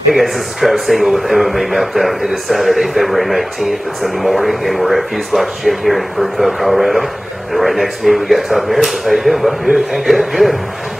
Hey guys, this is Travis Engel with MMA Meltdown. It is Saturday, February 19th. It's in the morning, and we're at Fusboxe Gym here in Broomfield, Colorado. And right next to me, we got Todd Meredith. How you doing, bud? Good, thank you. Good, good.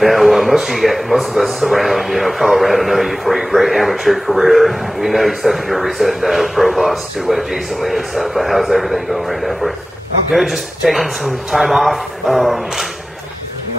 Now, uh, most of you, got, most of us around, you know, Colorado know you for your great amateur career. We know you suffered your recent uh, pro loss to uh, Jason Lee and stuff. But how's everything going right now for you? I'm good. Just taking some time off. Um,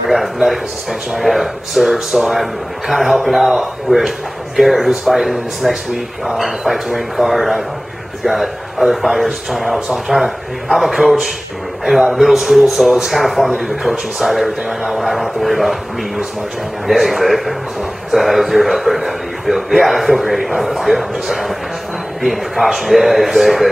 I got a medical suspension. I got to serve, so I'm kind of helping out with Garrett, who's fighting this next week on the fight to win card. I've, we've got other fighters trying out, so I'm trying to. I'm a coach in uh, middle school, so it's kind of fun to do the coaching side of everything right now when I don't have to worry about me as much right now. Yeah, so, exactly. So how's your health right now? Do you feel good? Yeah, I feel great. Oh, that's I'm good. I'm just kind of being precautionary. Yeah, exactly.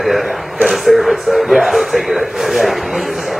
Yeah, got to serve it, so Yeah. take it. Yeah, Yeah. take it easy.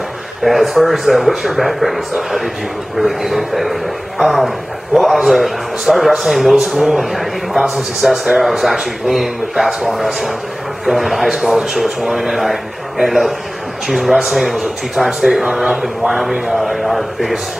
Yeah, as far as uh, what's your background and stuff, how did you really get into that? Um, well, I was a started wrestling in middle school and found some success there. I was actually leaning with basketball and wrestling. Going into high school, I wasn't sure which one, and I ended up choosing wrestling. It was a two-time state runner-up in Wyoming, uh, in our biggest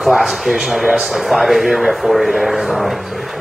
classification, I guess, like 5A here. We have 4A there, and, um,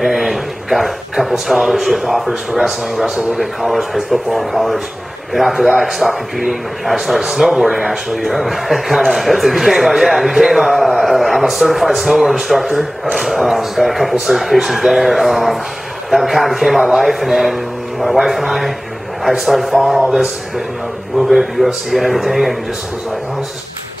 and got a couple scholarship offers for wrestling. Wrestled a little bit in college, played football in college. Then after that, I stopped competing. I started snowboarding actually. kind of That's became a, yeah, became a, a, I'm a certified snowboard instructor. Um, got a couple certifications there. Um, that kind of became my life, and then my wife and I, I started following all this, you know, a little bit of UFC and everything, and just was like, oh, this is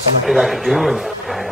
something I could do, and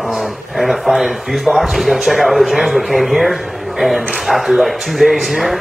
um, ended up finding Fusboxe. Was gonna check out other gyms, but came here, and after like two days here,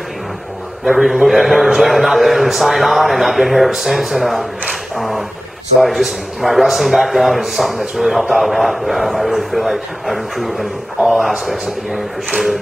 never even looked at Yeah, never gym, left, not yeah. there to sign on, and I've been here ever since. And uh, um, so I just my wrestling background is something that's really helped out a lot. But um, I really feel like I've improved in all aspects of the game for sure,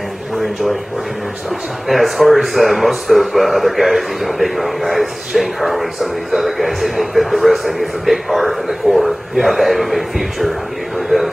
and really enjoy working here and stuff. So. Yeah, as far as uh, most of uh, other guys, even the big known guys, Shane Carwin, some of these other guys, they think that the wrestling is a big part and the core Yeah. of the MMA future. You usually does.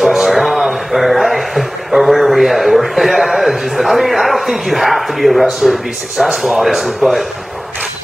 Question. Or, Um, or, I- or where are we at? We're Yeah, just I mean, I don't think you have to be a wrestler to be successful, obviously, but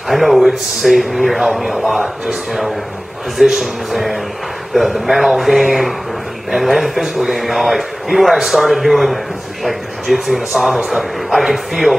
I know it's saved me or helped me a lot. Just you know, positions and the the mental game, and then the physical game. You know, like even when I started doing like the jiu-jitsu and the sambo stuff, I could feel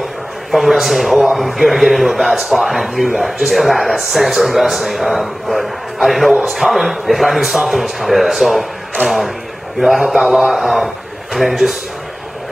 from wrestling, oh, I'm gonna get into a bad spot, and I knew that just from that that sense from wrestling. Um, but I didn't know what was coming, but I knew something was coming. Yeah. So, um, you know, that helped out a lot. Um, and then just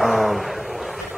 um,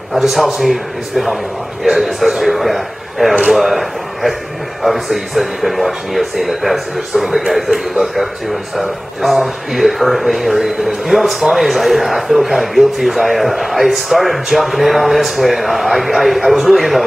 that just helps me. It's been helping me a lot. Yeah, it just helps you a lot. Yeah. And uh, have- obviously, you said you've been watching in the past. So there's some of the guys that you look up to and stuff, Um, either currently or even in the You know what's funny is I, I feel kind of guilty. Is I uh, I started jumping in on this when uh, I, I I was really into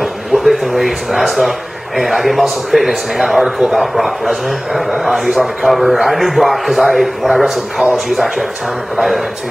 lifting weights and that stuff. And I did Muscle Fitness, and they had an article about Brock Lesnar. Oh, nice. uh, he was on the cover. I knew Brock because I, when I wrestled in college, he was actually at a tournament that I Yeah. went to.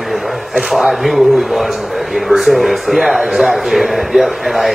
And I knew who he was. And At University of Minnesota. Yeah, exactly. Yeah. And, yep. And I,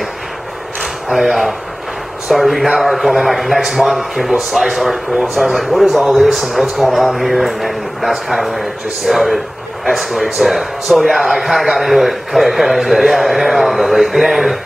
I uh, started reading that article, and then like the next month, Kimbo Slice article. So I was like, what is all this, and what's going on here? And then that's kind of when it just Yeah. started escalating. So, Yeah. so yeah, I kind of got into it. Yeah, into that, yeah, and um, the late and then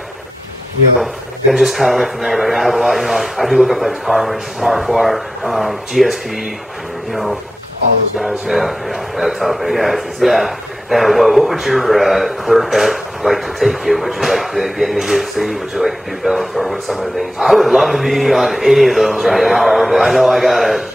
you know, then just kind of went from there. Like I have a lot, you know, I do look up like Carwin, Marquardt, um, GSP, you know, all those guys. You Yeah, know, yeah. yeah, top eight Yeah, guys yeah. Now, well, what would your uh, career path like to take you? Would you like to get in the UFC? Would you like to do Bellator? What some of the things? I would love to be on any of those right Yeah, now. I know I gotta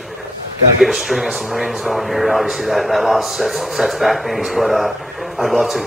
gotta get a string of some wins going here. Obviously, that, that loss sets sets back things, but uh, I'd love to.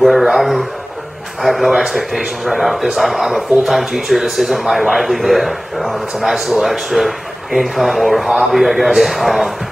Where I'm, I have no expectations right now with this. I'm, I'm a full time teacher. This isn't my livelihood. Yeah, yeah. Um, it's a nice little extra income or hobby, I guess. Yeah. Um,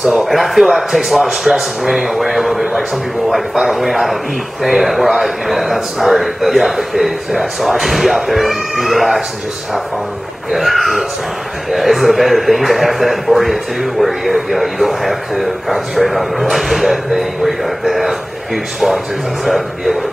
so, and I feel that takes a lot of stress of winning away a little bit. Like some people, like if I don't win, I don't eat. Thing, Yeah. where I, you know, that's not. where that's yeah. not the case. Yeah, so I can be out there and be relaxed and just have fun. Yeah. It, so. Yeah, is it a better thing to have that for you too, where you you know you don't have to concentrate on the life of that thing, where you don't have to have huge sponsors and stuff to be able to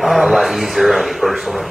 back your career? Is it a Um, lot easier on you personally?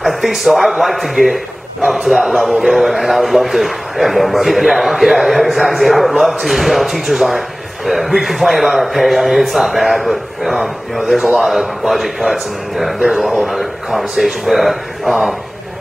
I think so. I would like to get up to that level though, and, and I would love to. Yeah, more money. Yeah, yeah, pocket. yeah, exactly. I would love to. You know, teachers aren't. Yeah. We complain about our pay. I mean, it's not bad, but Yeah. um, you know, there's a lot of budget cuts, and Yeah. there's a whole other conversation. But uh, um,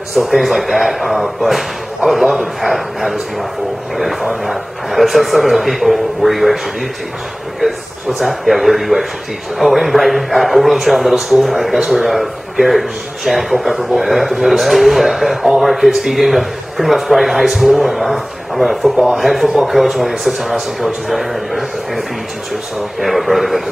so things like that. Uh, but I would love to have, have this be my full. It'd be fun to have. have Now tell some of the people where you actually do teach, because What's that? yeah, where do you actually teach them? Oh, in Brighton, at Overland Trail Middle School. I think that's where uh, Garrett and Shannon Culpepper both went to middle school. And all of our kids feed into pretty much Brighton High School. And uh, I'm a football head football coach, one of the assistant wrestling coaches there, and, and a PE teacher. So. Yeah, my brother went to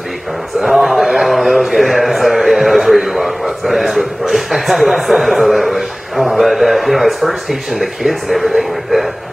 Decon, so. Oh, yeah, one of those guys. Yeah, so yeah, I was ready to long one, so I just went to party. so how that went. Uh-huh. But uh, you know, as far as teaching the kids and everything like that,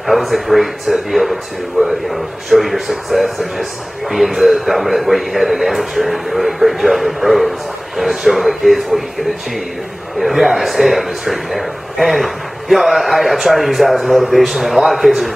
how was it great to be able to uh, you know show your success and just being the dominant way you had in amateur and doing a great job in pros, and then showing the kids what you could achieve. You know, Yeah, you stay on the straight and narrow. And you know, I, I try to use that as motivation. And a lot of kids are.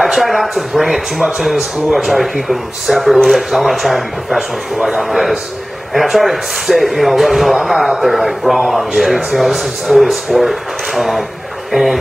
I try not to bring it too much into the school. I try to keep them separate a little bit because I want to try and be professional in school. Like I'm not Yeah. just. And I try to say, you know, let them know I'm not out there like brawling on the Yeah. streets. You know, this is totally a sport. Um, and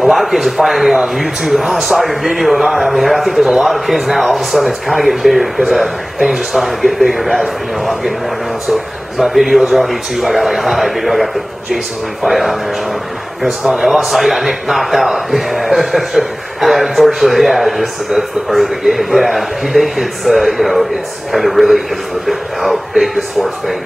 a lot of kids are finding me on YouTube. Oh, I saw your video, and I I mean, I think there's a lot of kids now. All of a sudden, it's kind of getting bigger because uh, things are starting to get bigger. As you know, I'm getting more known. So my videos are on YouTube. I got like a highlight video. I got the Jason Lee fight on there. Um, it was fun. Oh, I saw you got Nick knocked out. Yeah. Yeah, unfortunately, Yeah. just that's the part of the game. But Yeah. do you think it's uh, you know it's kind of really because of the how big the sport's been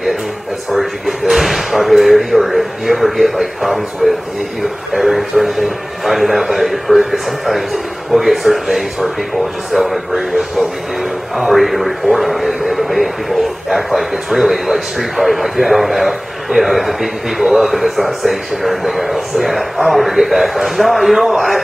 getting as far as you get the popularity, or do you ever get like problems with either parents or anything finding out about your career? Because sometimes we'll get certain things where people just don't agree with what we do, Oh. or even report on it and people act like it's really like street fighting, like you're Yeah. going out, you know, and beating people up, and it's not sanctioned or anything else. So, Yeah. you ever get back on? No, you know, I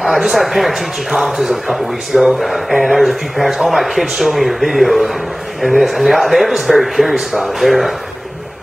I just had parent teacher conferences a couple weeks ago, Uh-huh. and there was a few parents. Oh, my kids showed me your video and, and this, and they, they're just very curious about it. They're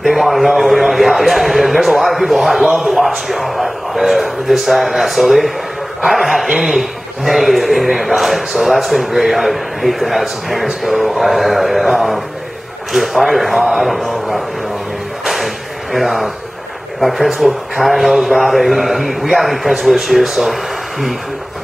they want to know, you know, yeah, yeah. And there's a lot of people. I love to watch you, know, I love Yeah. this, that, and that. So they, I haven't had any negative anything about it. So that's been great. I hate to have some parents go, oh, yeah. um, you're a fighter, huh? I don't know about, you know, what I mean, and, and uh, my principal kind of knows about it. He, he, we got a new principal this year, so he,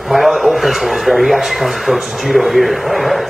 my old old principal was there. He actually comes and coaches judo here.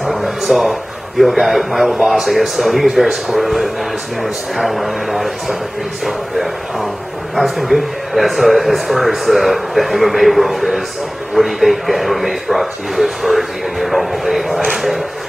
Um, so the old guy, my old boss, I guess. So he was very supportive of it, and then this new one's kind of learning about it and stuff. I think so. Yeah. Um, that's been good. Yeah, so as far as uh, the MMA world is, what do you think uh, MMA's brought to you as far as even your normal day life? And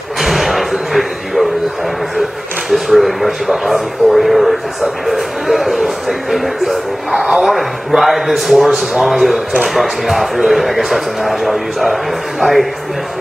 how treated you over the time? Is it just really much of a hobby for you, or is it something that you definitely want to take to the next level? I, I want to ride this horse as long as it until it bucks me off. Really, I guess that's an analogy I'll use. Uh, I,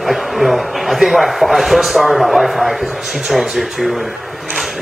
I, you know, I think when I, when I first started, my wife and I, because she trains here too, and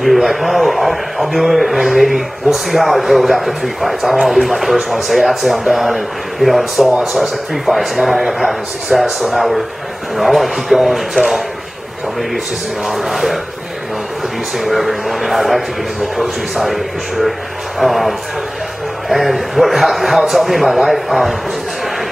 we were like, well, I'll, I'll do it, and then maybe we'll see how it goes after three fights. I don't want to lose my first one and say, that's it, I'm done, and you know, and so on. So I was like, three fights, and then I ended up having success. So now we're, you know, I want to keep going until, until maybe it's just, you know, I'm not, you know, producing whatever. And then I'd like to get into the coaching side of it for sure. Um, and what how, how it's helped me in my life, um,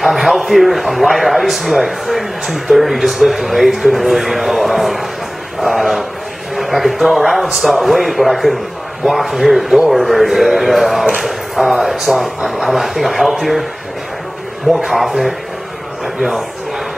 I'm healthier, I'm lighter. I used to be like 230 just lifting weights, couldn't really, you know, um, uh, I could throw around stuff weight, but I couldn't walk from here to the door very good. You know, um, uh, so I'm, I'm, I'm, I think I'm healthier, more confident. You know,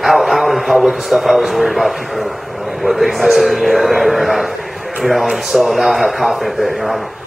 out out in public and stuff, I always worry about people you know, What they messing say, with me or yeah. whatever. And I, you know, and so now I have confidence that you know I'm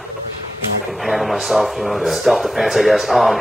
I can handle myself, you know, Yeah. self defense, I guess. Um,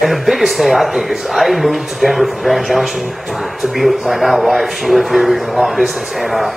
and the biggest thing I think is I moved to Denver from Grand Junction to, to be with my now wife. She lived here, we were in long distance, and uh,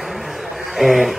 and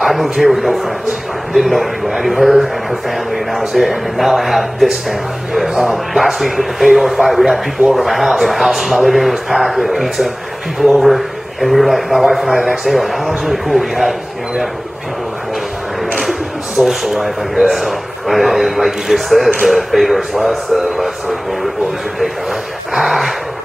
I moved here with no friends. Didn't know anybody. I knew her and her family, and that was it. And then now I have this family. Yeah. Um, last week with the Fedor fight, we had people over at my house. My house, my living room was packed with pizza. People over, and we were like, my wife and I the next day were like, oh, that was really cool. We had, you know, we had people. You know, social life, I guess. Yeah. So. And, and like you just said, uh, Fedor's last uh, last week. What, was your take on that?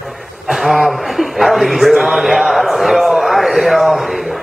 Um, I don't think he's really done. Yeah, I don't, you know, I, you know,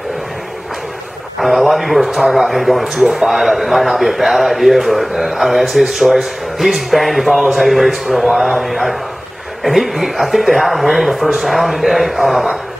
uh, a lot of people are talking about him going to 205. It might not be a bad idea, but Yeah. I mean that's his choice. He's banged with all those heavyweights for a while. I mean, I, and he, he I think they had him winning the first round, didn't they? Um,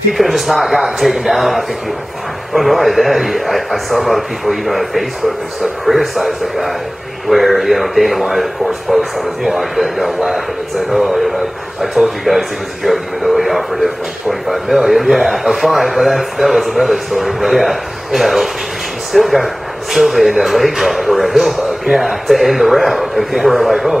he could have just not gotten taken down, I think he would have fine. Well, not only that, he- I, I saw a lot of people even on Facebook and stuff criticize the guy. Where you know Dana White, of course, posts on his Yeah. blog that you know laughing and saying, "Oh, you know, I told you guys he was a joke, even though he offered him like 25 million. Yeah. a fine, but that's that was another story. But Yeah. you know, you still got Silva in a leg bug or a hill bug Yeah. to end the round. And people Yeah. are like, oh,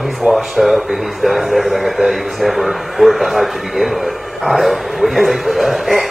he's washed up and he's done and everything like that. He was never worth the hype to begin with. What do you think of that? And,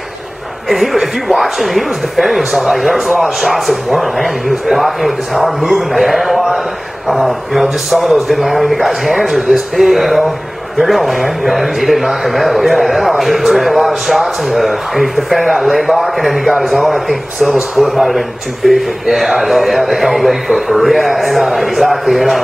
and he, if you watch him, he was defending himself. Like there was a lot of shots that weren't landing. He was blocking with his arm, moving the Yeah. hand a lot. Um, you know, just some of those didn't land. I mean, the guy's hands are this big. Yeah. You know, they're gonna land. You know, Yeah, he didn't knock him out. I'll Yeah, that. no, he took a lot of shots and, and he defended that leg lock and then he got his own. I think Silva's foot might have been too big. for- Yeah, I know, yeah, they call him Bigfoot for a reason. Yeah, and uh, exactly, you know.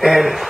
And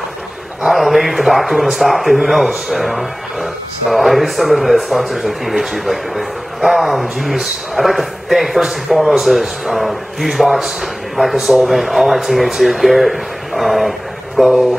I don't know, maybe if the doctor wouldn't have stopped it, who knows? You know? So, uh, some of the sponsors and teammates you'd like to thank? Um, geez, I'd like to thank first and foremost is um, Fusboxe, Michael Sullivan, all my teammates here, Garrett, um, Bo,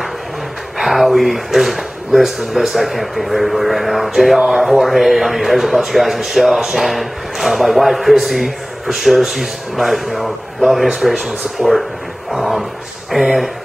Howie. There's a list and list I can't think of everybody right now. Jr. Jorge. I mean, there's a bunch of guys. Michelle, Shannon, uh, my wife Chrissy, for sure. She's my you know love and inspiration and support. Um, and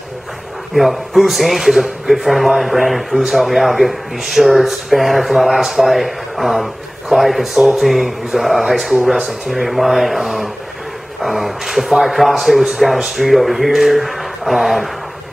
you know, Foose Inc. is a good friend of mine. Brandon Foose helped me out get these shirts, banner for my last fight. Um, Clyde Consulting, who's a, a high school wrestling teammate of mine. Um, uh, Defy CrossFit, which is down the street over here. Um,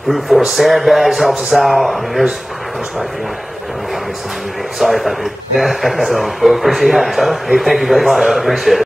Brute Force Sandbags helps us out. I mean, there's, there's quite a. I don't know if I'm missing any, but sorry if I did. Yeah. So, well, appreciate your time. Hey, thank you very Thanks, much. Todd. Appreciate it.